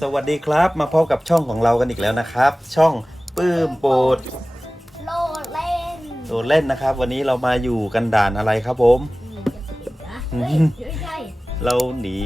สวัสดีครับมาพบกับช่องของเรากันอีกแล้วนะครับ ช่องปื้มโปรดโลดเล่นโดดเล่นนะครับ วันนี้เรามาอยู่กันด่านอะไรครับผม อืมจะสนุกนะเฮ้ยไม่ใช่เราหนี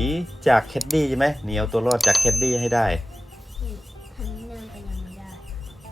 จากแคดดี้ใช่ไหมหนีเอาตัวรอดจากแคดดี้ให้ได้ ทำนี้ยังไปยังไม่ได้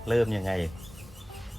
เริ่มยังไง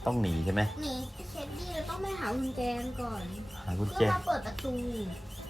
ต้องหนีใช่ไหมหนีเช็ดดี้เราต้องไปหากุญแจก่อนหากุญแจเพื่อมาเปิดประตู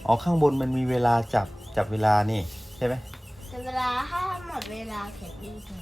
อ๋อข้างบนมันมีเวลาจับจับเวลานี่ใช่ไหมแต่ เวลาถ้าหมดเวลาเช็ดดี้แพ้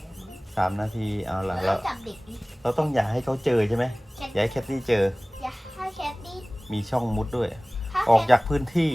สามนาทีเอาละแล้เราวจับเด็กดิ เราต้องอย่าให้เขาเจอใช่ไหมแคทอย่าให้แคดดี้เจอ อย่าถ้าแคทดี้มีช่องมุดด้วย ถ้าออกแคทจากพื้นที่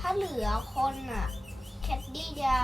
ถ้าเหลือคนอะ แคทดี้จะ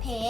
แพ้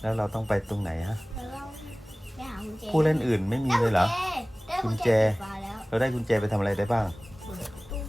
แล้วเราต้องไปตรงไหนฮะ แล้วเราไปหากุญแจผู้เล่นอื่นไม่มีเลยเหรอ ได้กุญกุญแจแจ ได้กุญแจสีฟ้าแล้วเราได้กุญแจไปทำอะไรได้บ้างเปิดประตู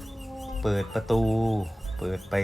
เปิดประตู เปิดไป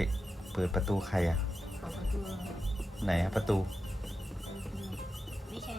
เปิดประตูใครอะเปิดประตูไหนอะประตู ไม่ใช่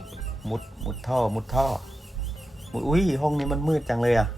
มุด มุดท่อ มุดท่อมุดอุ้ยห้องนี้มันมืดจังเลยอะ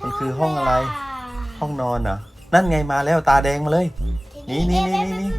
มันคือห้องอะไร ห้องนอนเหรอนั่นไงมาแล้วตาแดงมาเลย นี่นี่นี่นี่นี่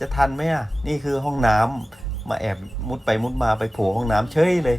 จะทันไหมอะนี่คือห้องน้ำมาแอบมุดไปมุดมาไปโผล่ห้องน้ำเฉยเลย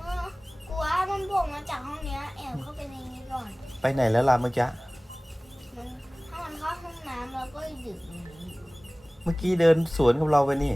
เออกลัวมันโผล่มาจากห้องเนี้ยแอบเข้าไปในนี้ก่อน ไปไหนแล้วล่ะเมื่อกี้ มันถ้ามันเข้าห้องน้ำแล้วก็ดึกอย่างนี้ เมื่อกี้เดินสวนกับเราไปนี่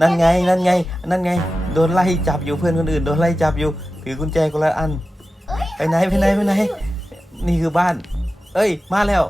นั่นไง นั่นไง นั่นไง โดนไล่จับอยู่เพื่อนคนอื่น โดนไล่จับอยู่ ถือกุญแจคนละอันเอ้ยไปไหนไปไหนไปไหน นี่คือบ้าน เอ้ย มาแล้ว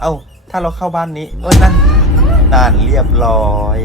เอาถ้าเราเข้าบ้านนี้เอ้ยนั่นนั่นเรียบร้อย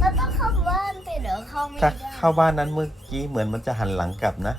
เราต้องเข้าบ้านไปเดี๋ยวเข้าไม่ถ้าได้เข้าบ้านนั้นเมื่อกี้เหมือนมันจะหันหลังกลับนะ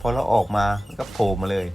พอเราออกมาก็โผล่มาเลย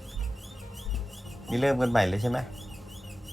นี่เริ่มกันใหม่เลยใช่ไหม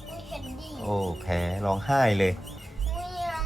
ไม่เห็นดีโอ้แพ้ร้องไห้เลยไม่ยัง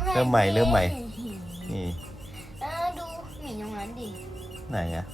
เริ่มใหม่เริ่มใหม่นี่เออดูหมีตรงนั้นดิไหนอะ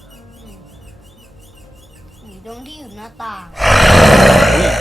หมีตรงที่อยู่หน้าต่างอุ๊ย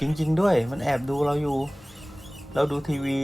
จริง ๆ ด้วยมันแอบดูเราอยู่ เราดูทีวี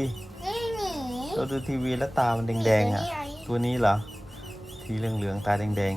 นี่หมีเราดูทีวีแล้วตามันแดงๆอะหมีตัวนี้ไตัวนี้เหรอทีเหลืองๆตาแดง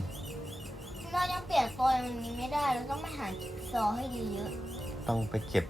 เรายังเปลี่ยนตัวมันนี้ไม่ได้เราต้องไปหาจิ๊กซอว์ให้เยอะๆต้องไปเก็บ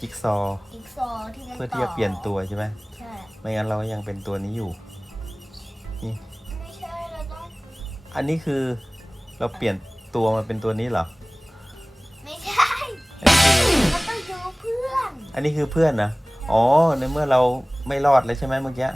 จิ๊กซอว์ๆจิ๊กซอว์ที่มันเพื่อที่จะเปลี่ยนตัวใช่ไหมใช่ไม่งั้นเรายังเป็นตัวนี้อยู่ไม่ใช่เราต้องอันนี้คือเราเปลี่ยนตัวมาเป็นตัวนี้เหรอ ไม่ใช่อันนี้คือเราต้องดูเพื่อนอันนี้คือเพื่อนนะอ๋อ ในเมื่อเราไม่รอดเลยใช่ไหมเมื่อกี้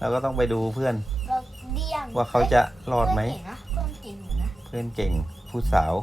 เราก็ต้องไปดูเพื่อนเราเลี่ยงว่าเขาจะรอดไหม เพื่อนเก่งนะเพื่อนเก่งอยู่นะเพื่อนเก่งผู้สาว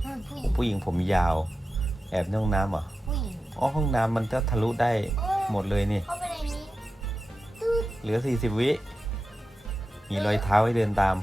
เพื่อนผู้หญิงผู้หญิงผมยาว แอบในห้องน้ำเหรอผู้หญิง อ๋อห้องน้ำมันก็ทะลุได้เออหมดเลยนี่ เข้าไปในนี้ตืดเหลือ 40 วิ มีรอยเท้าให้เดินตาม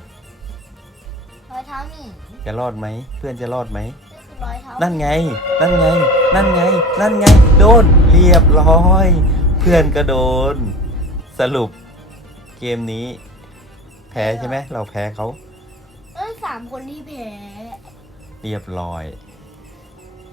รอยเท้าหนีจะรอดไหม เพื่อนจะรอดไหม นี่คือรอยเท้านั่นไง นั่นไง นั่นไง นั่นไง โดน เรียบร้อย เพื่อนก็โดน สรุปเกมนี้ แพ้ใช่ไหม เราแพ้เขา เอ้ยสามคนที่แพ้ เรียบร้อย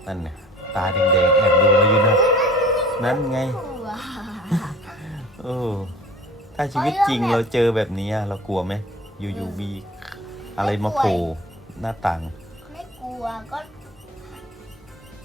นั่นไง ตาแดงๆแอบดูเราอยู่นะนั่นไงกลัวเออ ถ้าชีวิตจริงเราเจอแบบนี้อะเรากลัวไหมอยู่ๆมีอะไรมาโผล่หน้าต่าง ไม่กลัวก็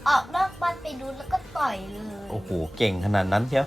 ออกนอกบ้านไปดูแล้วก็ต่อยเลย โอ้โห เก่งขนาดนั้นเชียว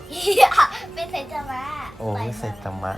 เป็นไซตามะโอ้ยใส่ตามะ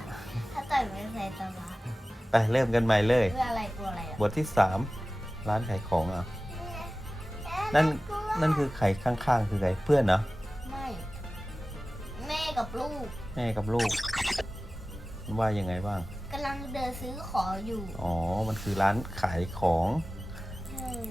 ถ้าต่อยเป็นไซตามะไปเริ่มกันใหม่เลย เพื่ออะไรตัวอะไรอะบทที่สามร้านขายของอะ นั่นนั่นคือไข่ข้างๆ คือไข่เพื่อนเหรอไม่ แม่กับลูกแม่กับลูก ว่ายังไงบ้าง กำลังเดินซื้อของอยู่อ๋อ มันคือร้านขายของอืม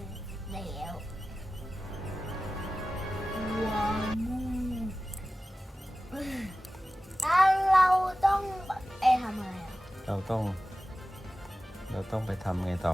แล้วว้าวอะเราต้องไปทำอะไรอะเราต้อง เราต้องไปทำไงต่อ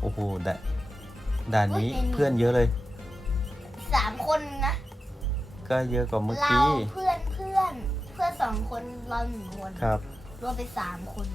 โอ้โหด่า ด่านนี้เพื่อนเยอะเลย สามคนนะ ก็เยอะกว่าเมื่อเรากี้เพื่อนเพื่อนเพื่อนสองคนเราหนึ่งคนครับ รวมเป็นสามคน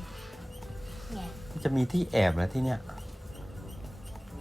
ไงจะมีที่แอบแล้วที่เนี้ย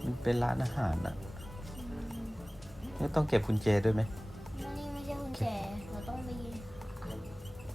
มันเป็นร้านอาหารอะนี่ต้องเก็บกุญแจด้วยไหมนี่ไม่ใช่กุญแจเราต้องมี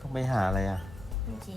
ต้องไปหาอะไรอะกุญแจ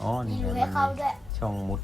อ๋อมีนี่ไงรูมัให้นเข้ามีด้วยช่องมุด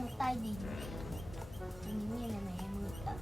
มุใต้ดินตรงนี้มีอะไรให้มืดอะ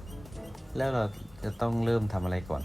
แล้วเราจะต้องเริ่มทำอะไรก่อน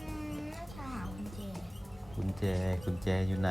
อืมน่าจหาคุณเจคุณแจคุณแจอยู่ไหน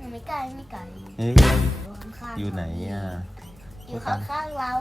หนูไม่ไกลไม่ไกลเอ้ยอยู่ข้างๆอยู่ไหนอะ อยู่ข้างๆเรา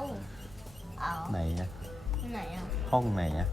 เอาไหนอะไหนอะ ห้องไหนอะ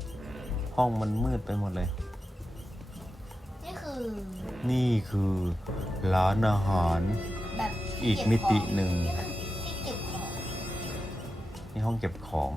ห้องมันมืดไปหมดเลย นี่คือนี่คือร้านอาหารแบบอีกมิติหนึ่ง นี่ห้องเก็บของ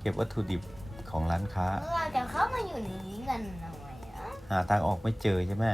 เก็บวัตถุดิบของร้านค้าแล้วเราจะเข้ามาอยู่ในนี้กันทำไมอะหาทางออกไม่เจอใช่ไหม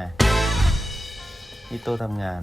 นี่โต๊ะทำงาน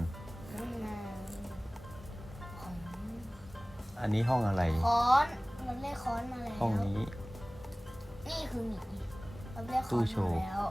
นั่นนะของอันนี้ห้องอะไร ค้อนเราเรียกค้อนมาแล้ว ห้องนี้ นี่คือหมีเราเรียกค้ตู้อนโชว์มาแล้ว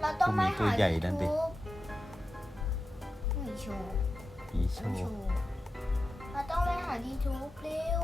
เราต้องไปตู้หมีตัวหาใหญ่นั่นดิทูบหมีโชว์ผีโชต้องโชว์ว์ ที่ทุบเร็ว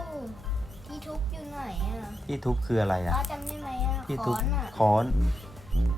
ที่ทุบอยู่ไหนอะที่ทุบคืออะไรอะป้าจำได้ไหมอะที่ค้ทุอบนอะค้อน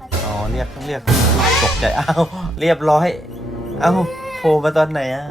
ป้าจำอ๋อเรียกเรียกที่ทุบตกใจอ้าวเรียบร้อยเอ้าโผล่มาตอนไหนอะ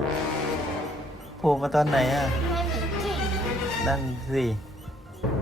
โผล่มาตอนไหนอะทำไมหมีเก่งอะนั่นสิ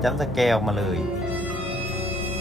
จำสแกลออกมาเลย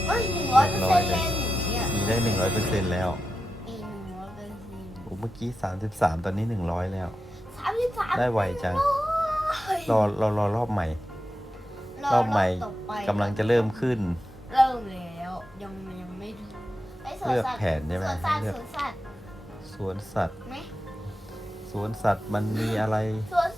เอ้ยหนึ่งร้อยเปอร์เซ็นต์เลยหมีอะมีได้หนึ่งร้อยเปอร์เซ็นต์แล้วมีหนึ่งร้อยเปอร์เซ็นต์โอ้เมื่อกี้สามสิบสามตอนนี้หนึ่งร้อยแล้ว สามสิบสามได้ไวจัง รอรอรอรอบใหม่ รอบใหม่ต่อไปกำลังจะเริ่มขึ้น เริ่มแล้วยังยังไม่ถึงไอ้สวนเลือกสัตว์แผนใช่ไหมสวนสัตว์เลือกสวนสัตว์สวนสัตว์ไหมสวนสัตว์มันมีอะไร สวน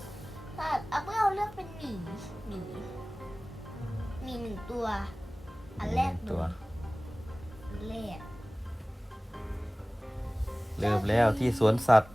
สัตว์เอาเพื่อเอาเลือกเป็นหมีหมีหมีหนึ่งตัว อันแรกหนึ่งเลตัวยอันแรก เริ่มแล้วที่สวนสัตว์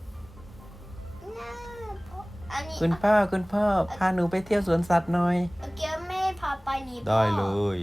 คุณพ่อคุณพ่อพาหนูไปเที่ยวสวนสัตว์หน่อยเมื่อกี้แม่พาไปนี่พ่อได้เลย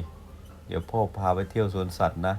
เดี๋ยวพ่อพาไปเที่ยวสวนสัตว์นะ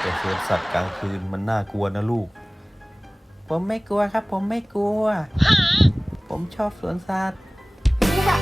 แต่สวนสัตว์กลางคืนมันน่ากลัวนะลูก ผมไม่กลัวครับ ผมไม่กลัว ผมชอบสวนสัตว์เนี่ย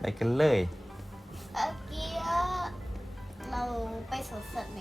ไปกันเลยเมื่อกี้เราไปสวนสัตว์ไหน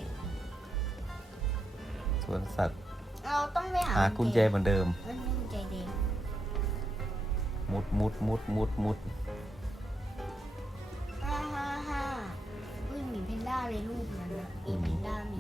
สวนสัตว์ เราต้องไปหาหากุญแจเหมือนเดิม มันไม่กุญแจแดง มุดมุดมุดมุดมุดฮ่าฮ่าฮ่าอุ้ยหมีแพนด้าในรูปนั้นนะหมีแพนด้าหมี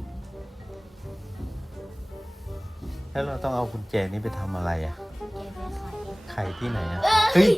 แล้วเราต้องเอากุญแจนี้ไปทำอะไรอะกุญแจไปไขไข่ที่ไหนอะ เฮ้ย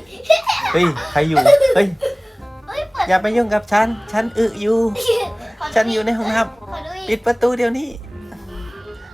เฮ้ย ใครอยู่ เฮ้ยเฮ้ยเปิดอย่าไปยุ่งกับฉัน ฉันอึอยู่ ขดูฉันอยู่ในห้องน้ขอดูำอีปิกดประตูเดี๋ยวนี้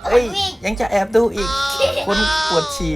เฮ้ย ยังจะแอบดูอีก คนปวดฉี่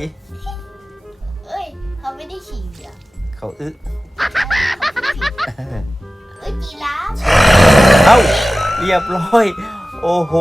เขาอึเขาพูดผิดเอ้ยจีราฟเอ้าเรียบร้อย โอ้โห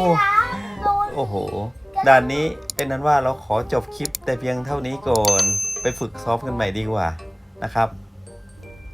จีราฟโดนโอ้โห ด่านนี้เป็นนั้นว่าเราขอจบคลิปแต่เพียงเท่านี้ก่อน ไปฝึกซ้อมกันใหม่ดีกว่านะครับ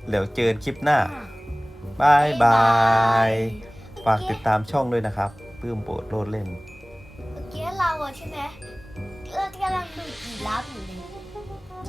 เดี๋ยวเจอกันคลิปหน้าบายบาย ฝากติดตามช่องด้วยนะครับปื้มโปรดโลดเล่นเมื่อกี้เรา อะใช่ไหมเรากำลังดูจีราฟอยู่เลย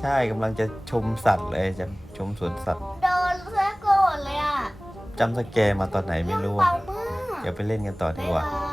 ใช่กำลังจะชมสัตว์เลยจะชมสวนสัตว์โดนเสื้อโกรธเลยอะจำสแกร์มาตอนไหนไม่รู้เบาอะมากเดี๋ยวไปเล่นกันต่อดีบ๊ายกว่าบาย